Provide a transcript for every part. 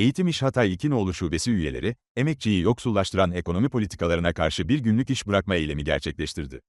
Eğitim İş Hatay İkinoğlu Şubesi üyeleri, emekçiyi yoksullaştıran ekonomi politikalarına karşı bir günlük iş bırakma eylemi gerçekleştirdi.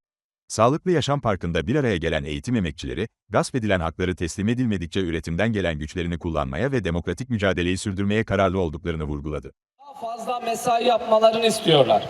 Sağlıklı Yaşam Parkı'nda bir araya gelen eğitim emekçileri, gasp edilen hakları teslim edilmedikçe üretimden gelen güçlerini kullanmaya ve demokratik mücadeleyi sürdürmeye kararlı olduklarını vurguladı. Daha fazla mesai yapmalarını istiyorlar.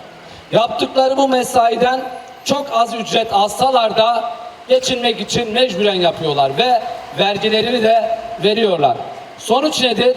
Yaptıkları bu mesaiden çok az ücret alsalar da geçinmek için mecburen yapıyorlar ve vergilerini de veriyorlar. Sonuç nedir?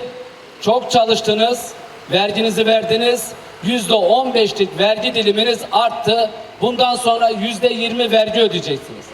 Çok çalıştınız, verginizi verdiniz, yüzde on beşlik vergi diliminiz arttı. Bundan sonra yüzde yirmi vergi ödeyeceksiniz.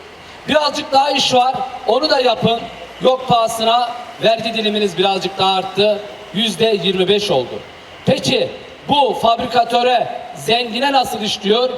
Birazcık daha iş var, onu da yapın. Yok pahasına vergi diliminiz birazcık daha arttı. Yüzde yirmi beş oldu. Peki bu fabrikatöre, zengine nasıl işliyor?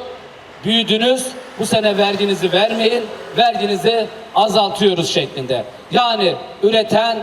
Büyüdünüz, bu sene verginizi vermeyin, verginizi azaltıyoruz şeklinde. Yani üreten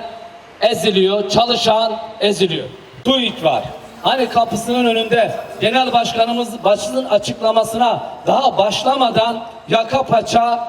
eziliyor, çalışan eziliyor. TÜİK var. Hani kapısının önünde genel başkanımız başının açıklamasına daha başlamadan yaka paça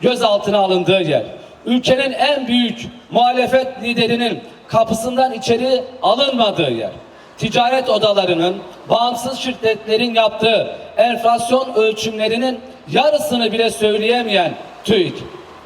gözaltına alındığı yer. Ülkenin en büyük muhalefet liderinin kapısından içeri alınmadığı yer. Ticaret odalarının, bağımsız şirketlerin yaptığı enflasyon ölçümlerinin yarısını bile söyleyemeyen TÜİK.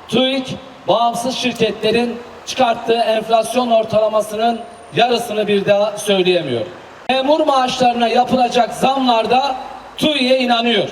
TÜİK, bağımsız şirketlerin çıkarttığı enflasyon ortalamasının yarısını bir daha söyleyemiyor. Memur maaşlarına yapılacak zamlarda TÜİK'e inanıyor.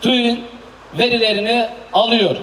TÜİK'in verilerini alıyor.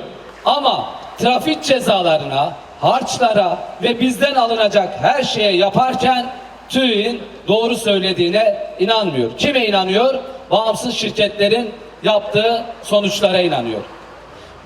Ama trafik cezalarına, harçlara ve bizden alınacak her şeye yaparken TÜİK'in doğru söylediğine inanmıyor. Kime inanıyor? Bağımsız şirketlerin yaptığı sonuçlara inanıyor.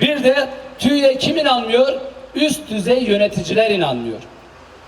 Bir de TÜİ'ye kim inanmıyor? Üst düzey yöneticiler inanmıyor.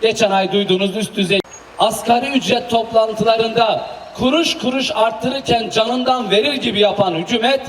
Geçen ay duyduğunuz üst düzey asgari ücret toplantılarında kuruş kuruş arttırırken canından verir gibi yapan hükümet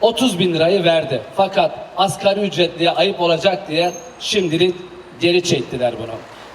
30 bin lirayı verdi. Fakat asgari ücretliye ayıp olacak diye şimdilik geri çektiler bunu.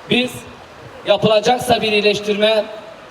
Biz yapılacaksa bir iyileştirme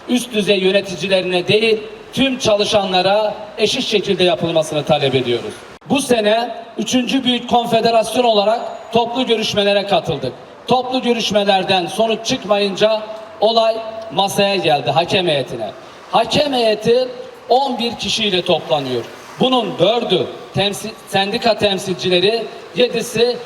üst düzey yöneticilerine değil tüm çalışanlara eşit şekilde yapılmasını talep ediyoruz. Bu sene 3. Büyük Konfederasyon olarak toplu görüşmelere katıldık. Toplu görüşmelerden sonuç çıkmayınca olay masaya geldi hakem heyetine. Hakem heyeti 11 kişiyle toplanıyor. Bunun dördü temsil, sendika temsilcileri, yedisi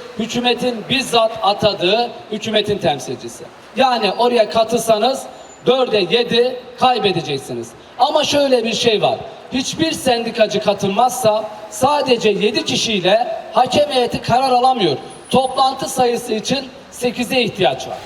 hükümetin bizzat atadığı hükümetin temsilcisi. Yani oraya katılsanız dörde yedi kaybedeceksiniz. Ama şöyle bir şey var. Hiçbir sendikacı katılmazsa sadece yedi kişiyle hakem heyeti karar alamıyor. Toplantı sayısı için 8'e ihtiyaç var.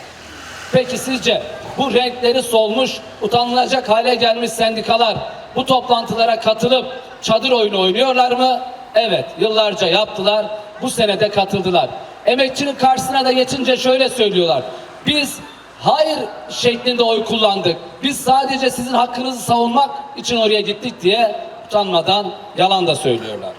Peki sizce bu renkleri solmuş, utanılacak hale gelmiş sendikalar bu toplantılara katılıp çadır oyunu oynuyorlar mı? Evet, yıllarca yaptılar. Bu senede katıldılar. Emekçinin karşısına da geçince şöyle söylüyorlar. Biz hayır şeklinde oy kullandık. Biz sadece sizin hakkınızı savunmak için oraya gittik diye utanmadan yalan da söylüyorlar.